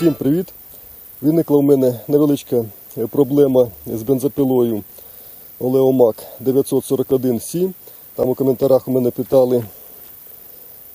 Всім привіт! Виникла у мене невеличка е, проблема з бензопилою Oleomac 941C. Там у коментарях у мене питали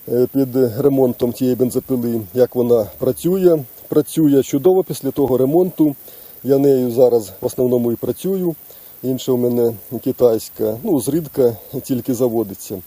е, під ремонтом тієї бензопили, як вона працює. Працює чудово після того ремонту. Я нею зараз в основному і працюю. Інша у мене китайська, ну, зрідка тільки заводиться.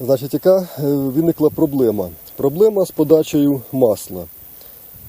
Значить, яка е, виникла проблема? Проблема з подачею масла.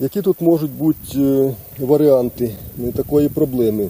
Які тут можуть бути е, варіанти такої проблеми?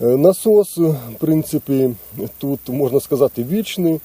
Е, Насос, в принципі, тут можна сказати вічний.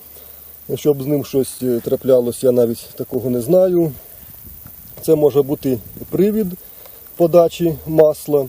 Щоб з ним щось е, траплялося, я навіть такого не знаю. Це може бути привід подачі масла.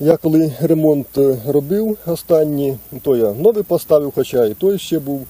Я коли ремонт робив останній, то я новий поставив, хоча і той ще був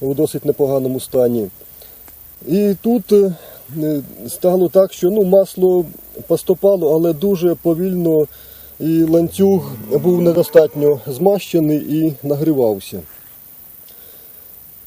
у досить непоганому стані. І тут стало так, що ну, масло поступало, але дуже повільно, і ланцюг був недостатньо змащений і нагрівався.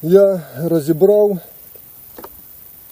Я розібрав.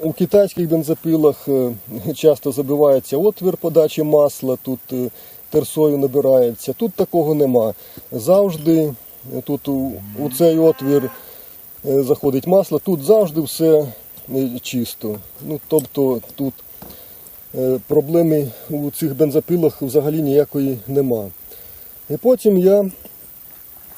У китайських бензопилах е, часто забивається отвір подачі масла, тут е, терсою набирається. Тут такого нема. Завжди е, тут у, цей отвір заходить масло, тут завжди все чисто. Ну, тобто тут е, проблеми у цих бензопилах взагалі ніякої нема. І потім я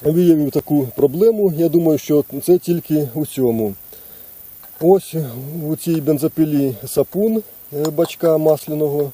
виявив таку проблему. Я думаю, що це тільки у цьому. Ось у цій бензопилі сапун е, бачка масляного.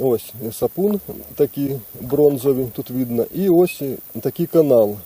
Ось сапун такі бронзові, тут видно. І ось такий канал,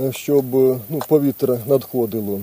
е, щоб ну, повітря надходило.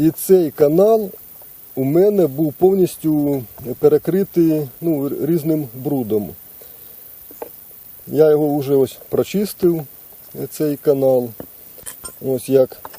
І цей канал у мене був повністю перекритий ну, різним брудом. Я його вже ось прочистив, цей канал. Ось як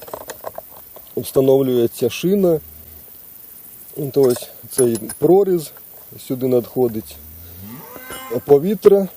встановлюється шина. Тобто цей проріз сюди надходить повітря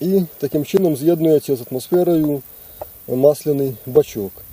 і таким чином з'єднується з атмосферою масляний бачок.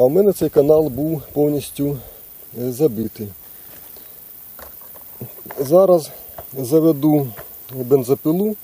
А в мене цей канал був повністю е, забитий. Зараз заведу бензопилу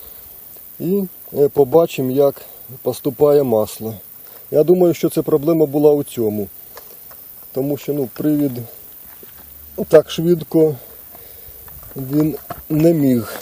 і е, побачимо, як поступає масло. Я думаю, що це проблема була у цьому. Тому що ну, привід так швидко він не міг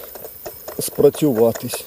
спрацюватись.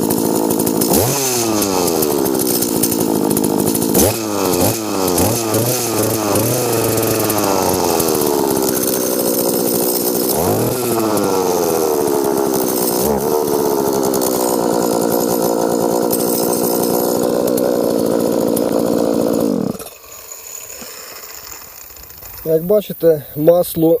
Як бачите, масло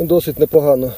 досить непогано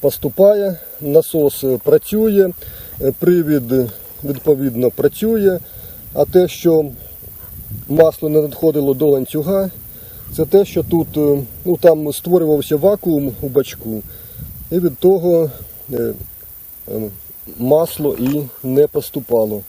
поступає, насос працює, привід відповідно працює, а те, що масло не надходило до ланцюга, це те, що тут е, ну, там створювався вакуум у бачку, і від того е, е, масло і не поступало.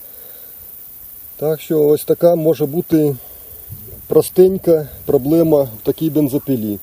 Так що ось така може бути простенька проблема в такій бензопилі.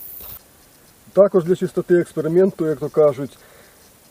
Також для чистоти експерименту, як то кажуть,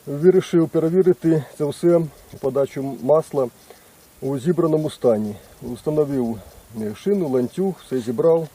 вирішив перевірити це все подачу масла у зібраному стані. Установив шину, ланцюг, все зібрав.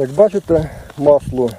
Як бачите, масло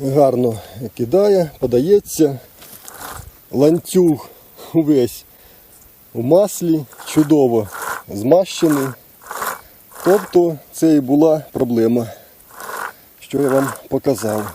гарно кидає, подається. Ланцюг увесь у маслі, чудово змащений. Тобто це і була проблема, що я вам показав.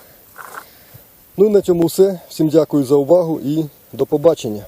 Ну і на цьому все. Всім дякую за увагу і до побачення.